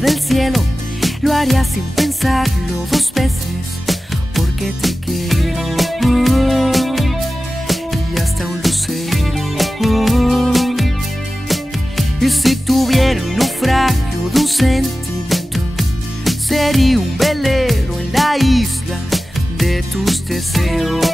del cielo, lo haría sin pensarlo dos veces, porque te quiero. y hasta un lucero. y si tuviera un naufragio de un sentimiento, sería un velero en la isla de tus deseos.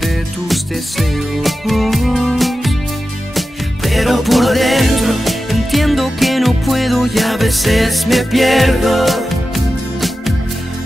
De tus deseos. Pero por dentro y a veces me pierdo.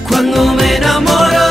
Cuando me enamoro,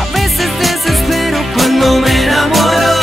a veces desespero. Cuando me enamoro,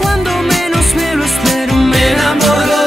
cuando menos me lo espero, me enamoro.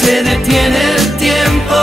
Se detiene el tiempo,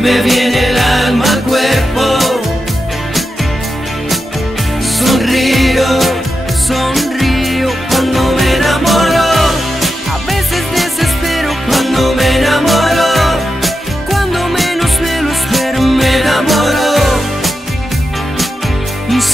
me viene el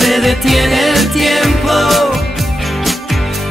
Se detiene el tiempo,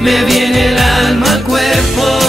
me viene el alma al cuerpo.